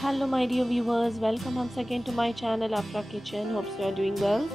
hello my dear viewers. Welcome once again to my channel afra kitchen. Hopes you are doing well.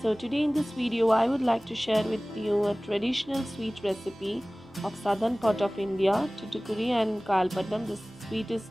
So today in this video i would like to share with you a traditional sweet recipe of southern part of india tutukuri and Kayalpatnam this sweet is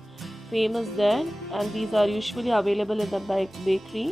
famous there and these are usually available in the bakery.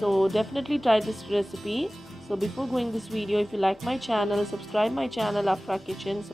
So definitely try this recipe. So before going this video if you like my channel subscribe my channel afra kitchen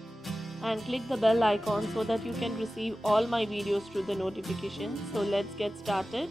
and click the bell icon so that you can receive all my videos through the notification. So let's get started.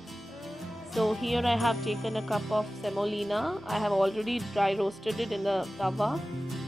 So here I have taken a cup of semolina. I have already dry roasted it in the tawa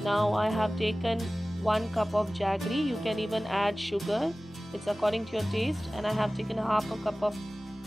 now I have taken one cup of jaggery. You can even add sugar. It's according to your taste. And I have taken half a cup of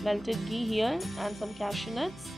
melted ghee here and some cashew nuts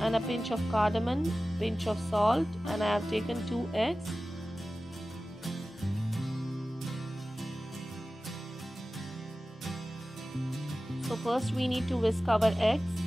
and a pinch of cardamom pinch of salt and I have taken two eggs first we need to whisk our eggs.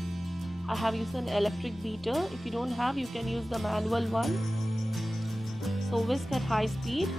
I have used an electric beater. If you don't have you can use the manual one. So whisk at high speed.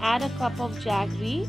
Add a cup of jaggery.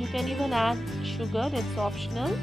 You can even add sugar it's optional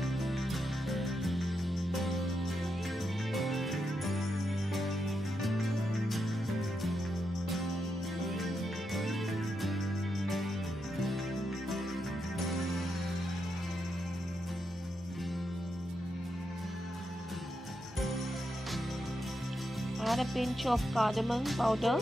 add a pinch of cardamom powder.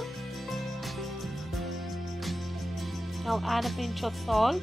Now add a pinch of salt.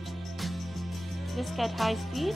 Whisk at high speed.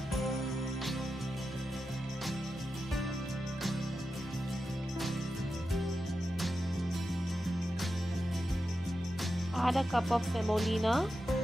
Add a cup of semolina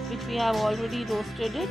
which we have already roasted it.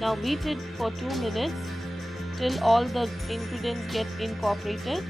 Now beat it for 2 minutes till all the ingredients get incorporated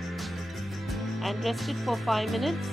and rest it for 5 minutes.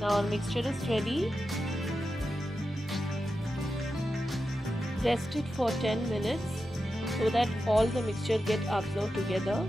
Now our mixture is ready. Rest it for 10 minutes so that all the mixture get absorbed together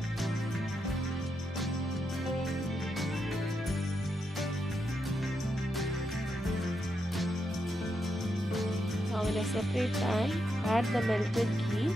Now in a separate pan, add the melted ghee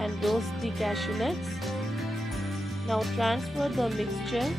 and roast the cashew nuts. Now transfer the mixture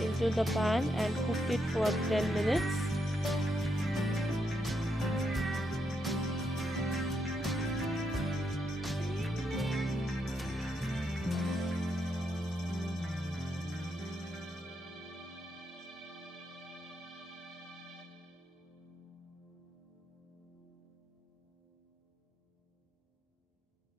into the pan and cook it for 10 minutes.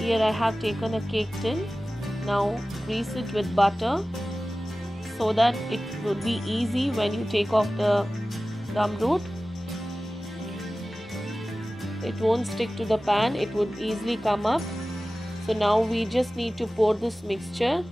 Here I have taken a cake tin. Now grease it with butter so that it will be easy when you take off the dumroot. It won't stick to the pan. It would easily come up. So now we just need to pour this mixture.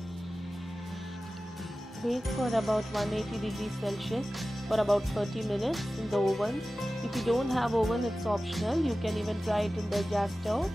Bake for about 180 degrees celsius for about 30 minutes in the oven. If you don't have oven it's optional. You can even try it in the gas stove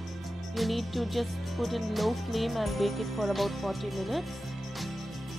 you need to just put in low flame and bake it for about 40 minutes.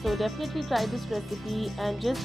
So definitely try this recipe and just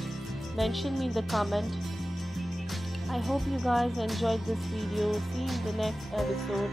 mention me in the comment. I hope you guys enjoyed this video. See you in the next episode